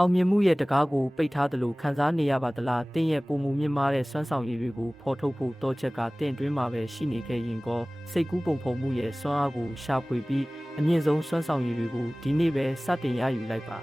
အောင်မြင်မှုရဲ့တကားကိုပိတ်ထားသလိုခံစားနေရပါသလားတင်းရဲ့ပုံမူမြင့်မားတဲ့စွမ်းဆောင်ရည်တွေကိုဖော်ထုတ်ဖို့တောချက်ကတင့်တွင်းမှာပဲရှိနေခဲ့ရင်ကောစိတ်ကူးပုံဖော်မှုရဲ့စွမ်းအားကိုရှာဖွေပြီးအမြင့်ဆုံးစွမ်းဆောင်ရည်တွေကိုဒီနေ့ပဲစတင်ရယူလိုက်ပါ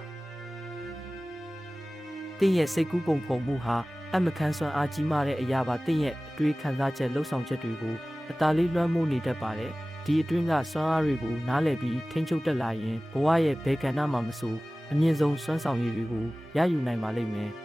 တင်းရဲ့စိတ်ကူးပုံဖော်မှုဟာအမခန်းစွမ်းအားကြီးမားတဲ့အရာပါတင်းရဲ့အတွေးခံစားချက်လှုပ်ဆောင်ချက်တွေကိုအတားလေးလွှမ်းမိုးနေတတ်ပါတယ်ဒီအတွင်းကစွမ်းအားတွေကိုနားလည်ပြီးထိန်းချုပ်တတ်လာရင်ဘဝရဲ့ဘယ်ကဏ္ဍမှာမဆို အမြင့်ဆုံးစွမ်းဆောင်ရည်တွေကိုရယူနိုင်ပါလိမ့်မယ်။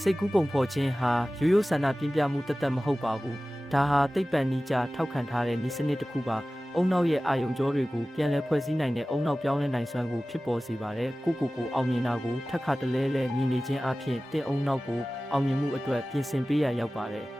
စိတ်ကူးပုံဖော်ခြင်းဟာရိုးရိုးဆန္ဒပြင်းပြမှုတသက်မဟုတ်ပါဘူး။ဒါဟာသိပ္ပံနိကြထောက်ခံထားတဲ့ဤစနစ်တစ်ခုပါ။အုံနောက်ရဲ့အာယုံကြောတွေကိုပြန်လည်ဖွဲ့စည်းနိုင်တဲ့အုံနောက်ပြောင်းလဲနိုင်စွမ်းကိုဖြစ်ပေါ်စေပါတယ်။ကိုကိုကိုအောင်မြင်တာကိုထက်ခါတလဲလဲမြင်နေခြင်းအပြင်တင့်အုံနောက်ကိုအောင်မြင်မှုအတွက်ပြင်ဆင်ပေးရရောက်ပါတယ်။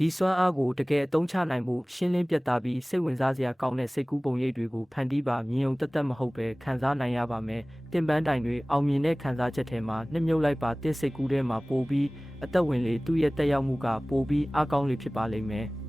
ဒီစွမ်းအားကိုတကယ်အသုံးချနိုင်မှုရှင်းလင်းပြတ်သားပြီးစိတ်ဝင်စားစရာကောင်းတဲ့စိတ်ကူးပုံရိပ်တွေကိုဖန်တီးပါမြင်ုံတက်တက်မဟုတ်ပဲခံစားနိုင်ရပါမယ်။တင်ပန်းတိုင်တွေအောင်မြင်တဲ့ခံစားချက်ထဲမှာနှစ်မြုပ်လိုက်ပါတစ်စိတ်ကူးထဲမှာပိုပြီးအသက်ဝင်လေသူ့ရဲ့တက်ရောက်မှုကပိုပြီးအားကောင်းလေဖြစ်ပါလိမ့်မယ်။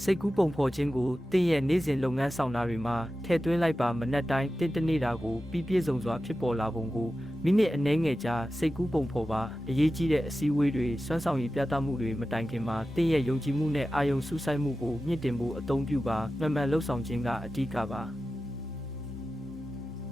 စိတ်ကူးပုံဖော်ခြင်းကိုတင့်ရဲ့နေ့စဉ်လုပ်ငန်းဆောင်တာတွေမှာထည့်သွင်းလိုက်ပါမနက်တိုင်းတင့်တနေ့တာကိုပြီးပြည့်စုံစွာဖြစ်ပေါ်လာပုံကိုမိနစ်အနည်းငယ်ကြာစိတ်ကူးပုံဖော်ပါအရေးကြီးတဲ့အစည်းအဝေးတွေစွမ်းဆောင်ရည်ပြသမှုတွေမတိုင်ခင်မှာတင့်ရဲ့ယုံကြည်မှုနဲ့အာယုံစူးစိုက်မှုကိုမြင့်တင်ဖို့အသုံးပြုပါမှန်မှန်လှုပ်ဆောင်ခြင်းကအဓိကပါ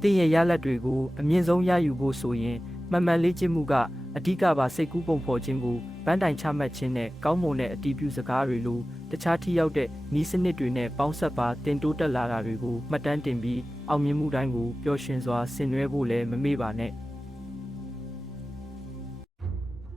တင့်ရဲ့ရလဒ်တွေကိုအမြင့်ဆုံးရယူဖို့ဆိုရင် မှန်မှန်လေ့ကျင့်မှုကအဓိကပါစိတ်ကူးပုံဖော်ခြင်းကိုဗန်းတိုင်ချမှတ်ခြင်းနဲ့ကောင်းမွန်တဲ့အတီးပြုစကားတွေလိုတခြားထိရောက်တဲ့နီးစနစ်တွေနဲ့ပေါင်းဆက်ပါတင်တိုးတက်လာတာတွေကိုမှတ်တမ်းတင်ပြီးအောင်မြင်မှုတိုင်းကိုပျော်ရွှင်စွာဆင်နွှဲဖို့လည်းမမေ့ပါနဲ့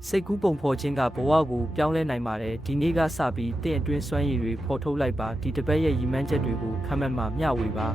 စိတ်ကူးပုံဖော်ခြင်းကဘဝကိုပြောင်းလဲနိုင်ပါတယ်ဒီနေ့ကစပြီးတင့်အတွင်းစွမ်းရည်တွေဖော်ထုတ်လိုက်ပါဒီတစ်ပတ်ရဲ့ရည်မှန်းချက်တွေကိုခံမှတ်မှမျှဝေပါ